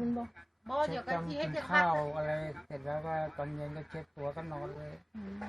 มันบ่บ่เดี๋ยวก็ที่ให้กินจะพักข้าวอะไรเสร็จแล้วก็ตอนเย็นก็เช็ดตัวก็นอนเลยอืม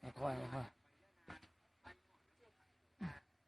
ไม่ค่อยไม่ค่อย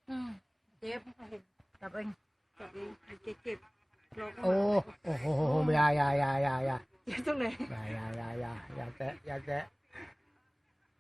อืมเจ็บจับเองจับเองเจ็บเจ็บเราก็โอ้โอ้โหอยาอยาอยาอยาอยาเจ็บตรงไหนอยาอยาอยาอยาอยาแตะอยาแตะ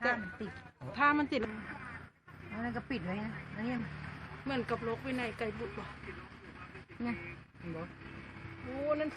ถ้ามันติดถ้ามันติดแล้วนั่นก็ปิดไว้นะแล้วเนี่ยเหมือนกับลกไว้ในไก่บุดว่ะเนี่ยเห็นบ่โอ้นั่น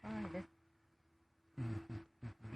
เอาให้เด้ออืมอืมอืม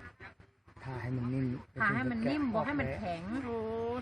ทาให้มันนิ่มทาให้มันนิ่มบ่ให้มันแข็ง โอ้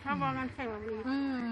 ถ้าว่ามันแข็งแบบนี้อืม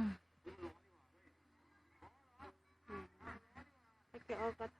ให้แกเอากระถ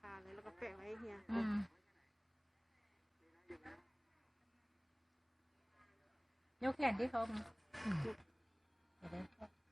าเลยแล้วก็แปะไว้ เฮียอืมยกแขนที่เขามาเดี๋ยวได้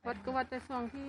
วัดก็วัดแต่ซองที่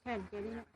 แขนแกนี่นะ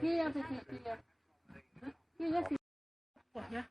พี่เอาไปสิพี่อะพี่ก็สิปวดนะ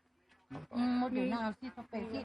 อืมหมดอยู่หน้าเอาสิเขาไปที่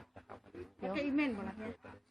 แล้วแกอีเมนบ่ล่ะเนี่ยเขาเมนบ่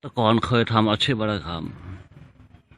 แต่ก่อนเคยทำอาชีพอะไรครับ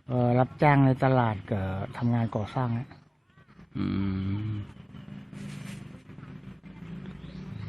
เออรับจ้างในตลาดกับทำงานก่อสร้างนะอืม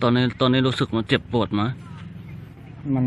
ตอนนี้ตอนนี้รู้สึกมันเจ็บปวดไหมมัน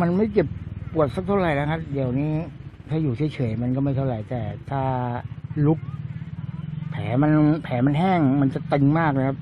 มันไม่เจ็บปวดสักเท่าไหร่นะครับ เดี๋ยวนี้ถ้าอยู่เฉยๆมันก็ไม่เท่าไหร่แต่ถ้าลุก แผลมันแผลมันแห้ง มันจะตึงมากเลยครับ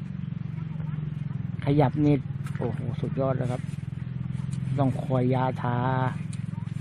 ขยับนิด โอ้โห สุดยอดแล้วครับ ต้องคอยยาทา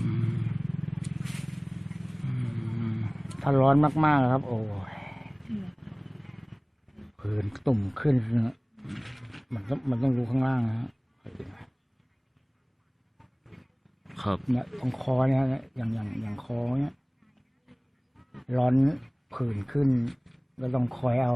อืมอืมถ้าร้อนมากๆครับ โอ้ยผื่นตุ่มขึ้นมันต้องมันต้องดูข้างล่างนะฮะครับเนี่ยตรงคอเนี่ยอย่างอย่างอย่างคอเนี่ยร้อนผื่นขึ้นก็ต้องคอยเอา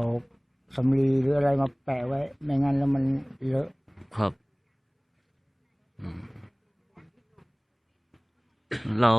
สำลีหรืออะไรมาแปะไว้ ไม่งั้นแล้วมันเลอะ ครับอืมเรา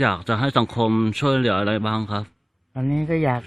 อยากจะให้สังคมช่วยเหลืออะไรบ้างครับ ตอนนี้ก็อยาก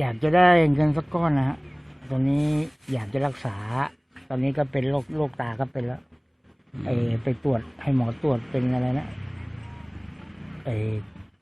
อยากจะได้เงินสักก้อนนะฮะตอนนี้อยากจะรักษา ตอนนี้ก็เป็นโรคโรคตาก็เป็นแล้วไอไปตรวจให้หมอตรวจเป็นอะไรนะไอ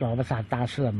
จอประสาทตาเสื่อม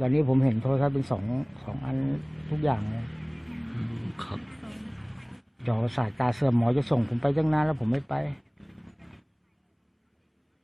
วันนี้ผมเห็นโทรทัศน์เป็นสองสองอันทุกอย่างเลยอืมครับ จอประสาทตาเสื่อมหมอจะส่งผมไปตั้งนานแล้วผมไม่ไป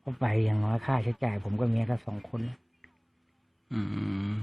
เพราะไปอย่างน้อยค่าใช้จ่ายผมก็มีแค่สองคน อืม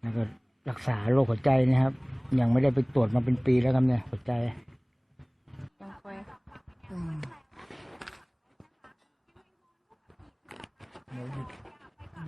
แล้วก็รักษาโรคหัวใจนะครับ ยังไม่ได้ไปตรวจมาเป็นปีแล้วครับเนี่ย หัวใจต้องคอยเดี๋ยวบิด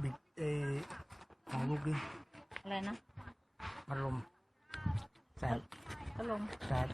บิดเอของลูกดิอะไรนะ พัดลมแสบ ก็ ลงแสบ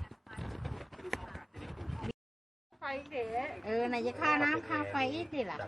ไฟเด๋เออไหนจะค่าน้ำค่าไฟอีกสิล่ะ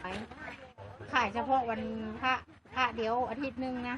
ไปขายเฉพาะวันพระพระเดียวอาทิตย์หนึ่งนะ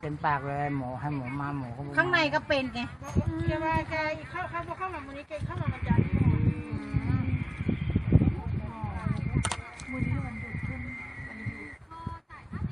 เต็มปากเลยหมอให้หมอมาหมอเขาบอกข้างในก็เป็นไงแกว่าแกเข้าเข้าเข้ามาวันนี้แกเข้ามาวันจันทร์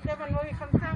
เดี๋ยว มันมีคำสั่ง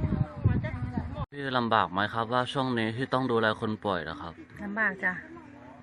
มาจากหมอพี่ลำบากไหมครับ ว่าช่วงนี้ที่ต้องดูแลคนป่วยนะครับลำบากจ้ะ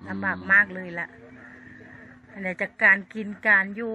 ลำบากมากเลยละอันไหนจากการกินการอยู่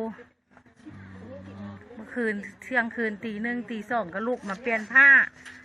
เมื่อคืนเที่ยงคืนตีหนึ่งตีสองก็ลูกมาเปลี่ยนผ้า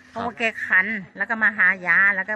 เพราะว่าแกขันแล้วก็มาหายาแล้วก็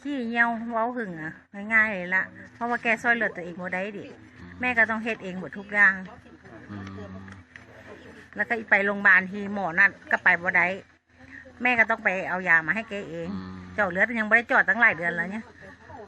ขี้เหี่ยวเว้าหึงอะง่ายๆเลยละเพราะว่าแกซอยเหลือตัวเองโมได้ดิแม่ก็ต้องเฮ็ดเองหมดทุกอย่าง แล้วก็ไปโรงพยาบาลทีหมอนัดก็ไปบ่ได้แม่ก็ต้องไปเอายามาให้แกเองอืมเจาะเลือดยังไม่ได้เจาะตั้งหลายเดือนแล้วเนี่ย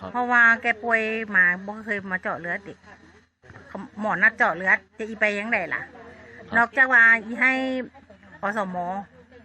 ครับ เพราะว่าแกป่วยมาบ่เคยมาเจาะเลือดดิเขาหมอนัดเจาะเลือดจะอีไปยังไงล่ะ นอกจากว่าอีให้อสม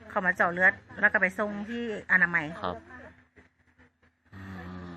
เขามาเจาะเลือด แล้วก็ไปส่งที่อนามัย ครับอืม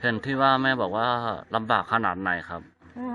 เห็นที่ว่าแม่บอกว่าลำบากขนาดไหนครับ โอ้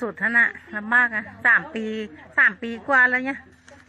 สุดๆท่านน่ะลำบากอะสามปีสามปีกว่าแล้วเนี่ย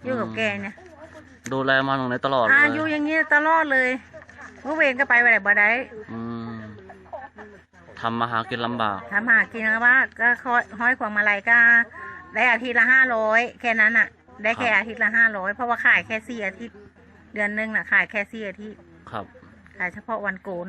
อยู่กับแกเนี่ย ดูแลมาตรงนี้ตลอดเลอายยุอย่างนี้ตลอดเลยเมื่อเวรก็ไปไปไหนบ่ได้อืมทำมาหากินลำบากทำหากินก็ว่าก็คอยห้อยขวางมาลัยก็ได้อาทิตย์ละห้าร้อยแค่นั้นอะได้แค่ครับอาทิตย์ละห้าร้อยเพราะว่าขายแค่สี่อาทิตย์ เดือนหนึงน่ะขายแค่สี่อาทิตย์ครับขายเฉพาะวันโกน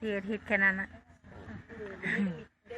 สี่อาทิตย์แค่นั้นนะ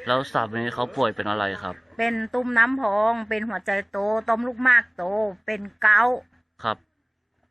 แล้วสามีเขาป่วยเป็นอะไรครับ เป็นตุ้มน้ำพอง เป็นหัวใจโตต้มลูกหมากโต เป็นเกาต์ครับ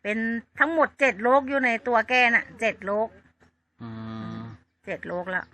เป็นทั้งหมดเจ็ดโรคอยู่ในตัวแกน่ะเจ็ดโรคอืมเจ็ดโรคแล้ว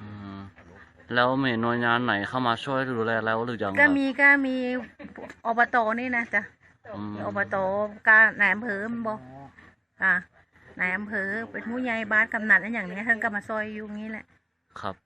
อืมแล้วมีหน่วยงานไหนเข้ามาช่วยดูแลแล้วหรือยังคก็รับมีก็มีอบตนี่นะจ๊ะอืมมีอบตก็นายอำเภอมันบอกอะนายอำเภอเป็นผู้ใหญ่บ้านกำนันอะไรอย่างเนี้ยท่านก็มาซอยอยู่งี้แหละ ครับอืมที่เดื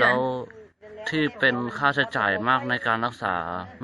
แล้อนวที่เป็นค่าใช้จ่ายมากในการรักษา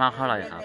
มากเท่าไหร่ครับ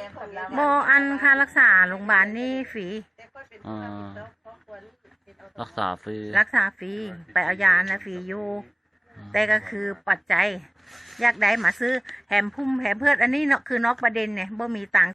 บออันค่ารักษาโรงพยาบาลนี่ฟรีอ่ารักษาฟรีรักษาฟรีไปเอายานะฟรีอยู่แต่ก็คือปัจจัยอยากได้มาซื้อแถมพุ่มแถมเพื่อนอันนี้เนาะคือนอกประเด็นเนี่ยบ่มีตัง